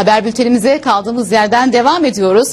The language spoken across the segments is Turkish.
Haber bültenimize kaldığımız yerden devam ediyoruz.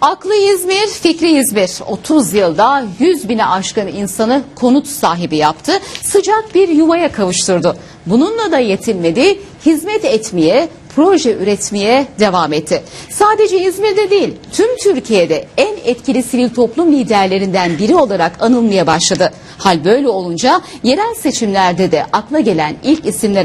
Aklı İzmir, fikri İzmir. 30 yılda 100 bine aşkın insanı konut sahibi yaptı. Sıcak bir yuvaya kavuşturdu. Bununla da yetinmedi, hizmet etmeye, proje üretmeye devam etti. Sadece İzmir'de değil, tüm Türkiye'de en etkili sivil toplum liderlerinden biri olarak anılmaya başladı. Hal böyle olunca yerel seçimlerde de akla gelen ilk isimler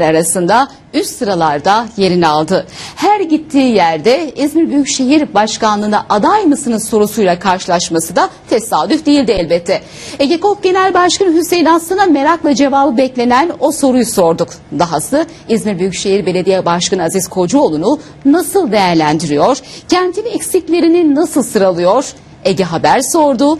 arasında üst sıralarda yerini aldı. Her gittiği yerde İzmir Büyükşehir Başkanlığı'na aday mısınız sorusuyla karşılaşması da tesadüf değildi elbette. Ege Kop Genel Başkanı Hüseyin Aslan'a merakla cevabı beklenen o soruyu sorduk. Dahası İzmir Büyükşehir Belediye Başkanı Aziz Kocaoğlu'nu nasıl değerlendiriyor, kentin eksiklerini nasıl sıralıyor? Ege Haber sordu,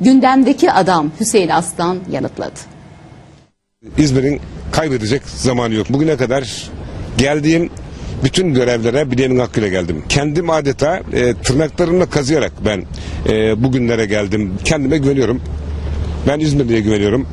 gündemdeki adam Hüseyin Aslan yanıtladı. İzmir'in kaybedecek zamanı yok. Bugüne kadar geldiğim bütün görevlere bileğimin hakkıyla geldim. Kendim adeta e, tırnaklarımla kazıyarak ben e, bugünlere geldim. Kendime güveniyorum. Ben İzmirli'ye güveniyorum.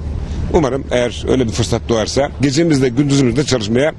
Umarım eğer öyle bir fırsat doğarsa gecemizde gündüzümüzde çalışmaya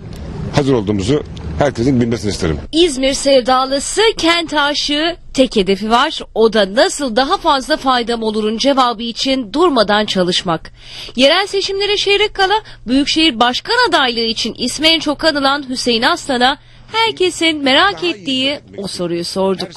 hazır olduğumuzu herkesin bilmesini isterim. İzmir sevdalısı kent aşığı tek hedefi var. O da nasıl daha fazla faydam olurun cevabı için durmadan çalışmak. Yerel seçimlere çeyrek kala Büyükşehir Başkan adaylığı için ismi en çok anılan Hüseyin Aslan'a herkesin merak ettiği o soruyu sorduk.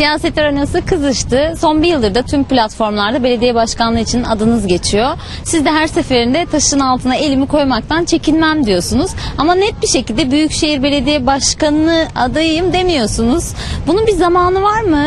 Siyaset aranası kızıştı. Son bir yıldır da tüm platformlarda belediye başkanlığı için adınız geçiyor. Siz de her seferinde taşın altına elimi koymaktan çekinmem diyorsunuz. Ama net bir şekilde Büyükşehir Belediye Başkanı adayım demiyorsunuz. Bunun bir zamanı var mı?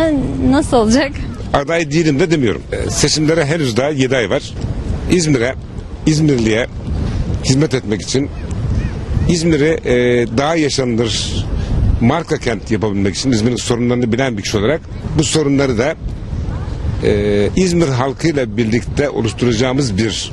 Nasıl olacak? Aday değilim de demiyorum. E, Seçimlere henüz daha 7 ay var. İzmir'e, İzmirli'ye hizmet etmek için İzmir'i e, daha yaşanılır marka kent yapabilmek için İzmir'in sorunlarını bilen bir kişi olarak bu sorunları da e, İzmir halkıyla birlikte oluşturacağımız bir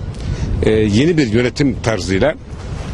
e, yeni bir yönetim tarzıyla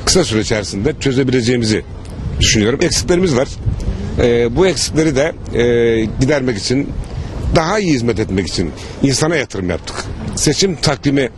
kısa süre içerisinde çözebileceğimizi düşünüyorum. Eksiklerimiz var. E, bu eksikleri de e, gidermek için daha iyi hizmet etmek için insana yatırım yaptık. Seçim takvimi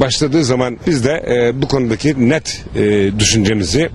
başladığı zaman biz de e, bu konudaki net e, düşüncemizi,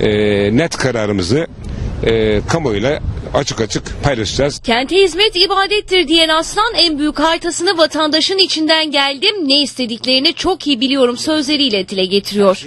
e, net kararımızı e, kamuoyuyla açık açık paylaşacağız. Kente hizmet ibadettir diyen Aslan en büyük haritasını vatandaşın içinden geldim ne istediklerini çok iyi biliyorum sözleriyle dile getiriyor.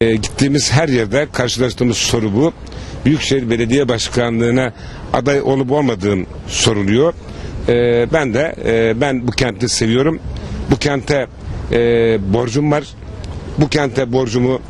E, gittiğimiz her yerde karşılaştığımız soru bu. Büyükşehir Belediye Başkanlığı'na aday olup olmadığım soruluyor. E, ben de e, ben bu kenti seviyorum. Bu kente e, borcum var. Bu kente borcumu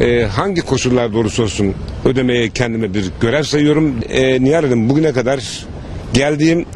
e, hangi koşullarda olursa olsun ödemeye kendime bir görev sayıyorum. E, Nihal Hanım bugüne kadar geldiğim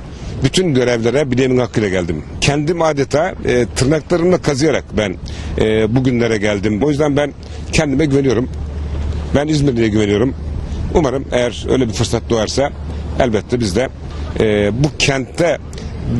bütün görevlere bileğimin hakkıyla geldim. Kendim adeta e, tırnaklarımla kazıyarak ben e, bugünlere geldim. O yüzden ben kendime güveniyorum. Ben İzmirli'ye güveniyorum. Umarım eğer öyle bir fırsat doğarsa elbette biz de e, bu kentte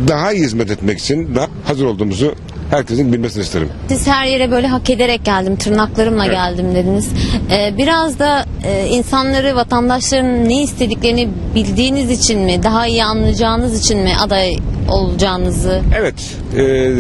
daha iyi hizmet etmek için daha hazır olduğumuzu herkesin bilmesini isterim. Siz her yere böyle hak ederek geldim, tırnaklarımla Evet. geldim dediniz. Ee, biraz da e, insanları, vatandaşların ne istediklerini bildiğiniz için mi, daha iyi anlayacağınız için mi aday olacağınızı Evet, e,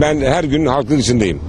ben her gün halkın içindeyim.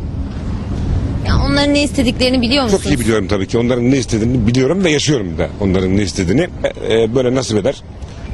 Ya onların ne istediklerini biliyor musunuz? Çok iyi biliyorum tabii ki. Onların ne istediğini biliyorum ve yaşıyorum da onların ne istediğini. E, e, böyle nasip eder.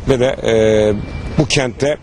Ve de e, bu kente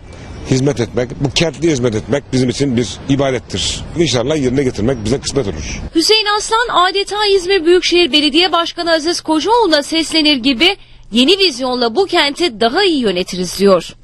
hizmet etmek, bu kentliye hizmet etmek bizim için bir ibadettir. İnşallah yerine getirmek bize kısmet olur. Hüseyin Aslan adeta İzmir Büyükşehir Belediye Başkanı Aziz Kocaoğlu'na seslenir gibi yeni vizyonla bu kenti daha iyi yönetiriz diyor.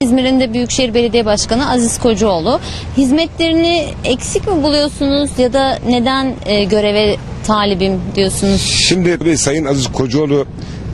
İzmir'in de Büyükşehir Belediye Başkanı Aziz Kocaoğlu. Hizmetlerini eksik mi buluyorsunuz ya da neden e, göreve talibim diyorsunuz? Şimdi Sayın Aziz Kocaoğlu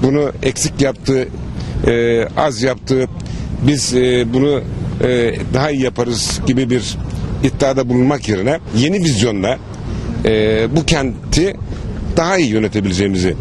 bunu eksik yaptı, e, az yaptı. Biz e, bunu e, daha iyi yaparız gibi bir iddiada bulunmak yerine yeni vizyonla e, bu kenti daha iyi yönetebileceğimizi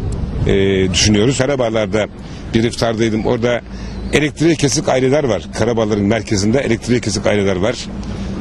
e, düşünüyoruz. Karabağlar'da bir iftardaydım. Orada elektriği kesik aileler var. Karabağlar'ın merkezinde elektriği kesik aileler var.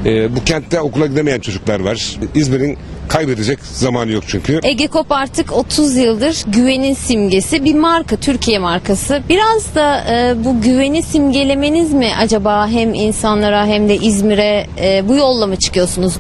E, bu kentte okula gidemeyen çocuklar var. İzmir'in kaybedecek zamanı yok çünkü. Ege Kop artık 30 yıldır güvenin simgesi bir marka Türkiye markası. Biraz da e, bu güveni simgelemeniz mi acaba hem insanlara hem de İzmir'e e, bu yolla mı çıkıyorsunuz?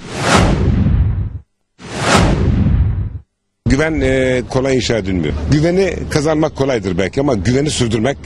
Güven e, kolay inşa edilmiyor. Güveni kazanmak kolaydır belki ama güveni sürdürmek,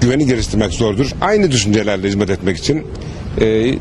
güveni geliştirmek zordur. Aynı düşüncelerle hizmet etmek için e,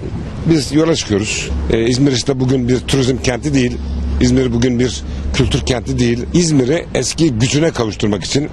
biz yola çıkıyoruz. E, İzmir işte bugün bir turizm kenti değil. İzmir bugün bir kültür kenti değil. İzmir'i eski gücüne kavuşturmak için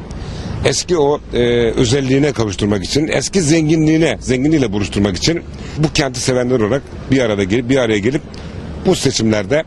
eski o e, özelliğine kavuşturmak için, eski zenginliğine, zenginliğiyle buluşturmak için bu kenti sevenler olarak bir arada gelip bir araya gelip bu seçimlerde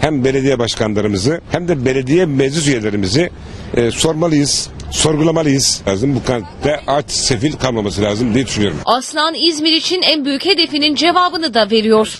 hem belediye başkanlarımızı hem de belediye meclis üyelerimizi e, sormalıyız, sorgulamalıyız. Lazım bu kentte aç, sefil kalmaması lazım diye düşünüyorum. Aslan İzmir için en büyük hedefinin cevabını da veriyor.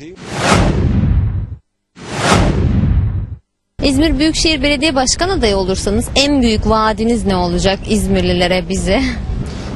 İzmir Büyükşehir Belediye Başkan adayı olursanız en büyük vaadiniz ne olacak İzmirlilere bize?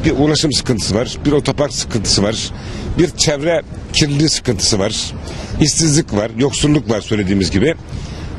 Bir ulaşım sıkıntısı var, bir otopark sıkıntısı var, bir çevre kirliliği sıkıntısı var, işsizlik var, yoksulluk var söylediğimiz gibi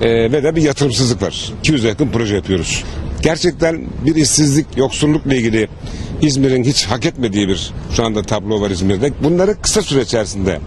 Ee, ve de bir yatırımsızlık var. 200'e yakın proje yapıyoruz. Gerçekten bir işsizlik, yoksullukla ilgili İzmir'in hiç hak etmediği bir şu anda tablo var İzmir'de. Bunları kısa süre içerisinde,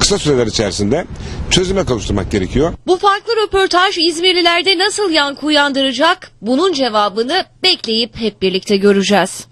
kısa süreler içerisinde çözüme kavuşturmak gerekiyor. Bu farklı röportaj İzmirlilerde nasıl yankı uyandıracak? Bunun cevabını bekleyip hep birlikte göreceğiz.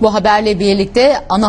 Bu haberle birlikte ana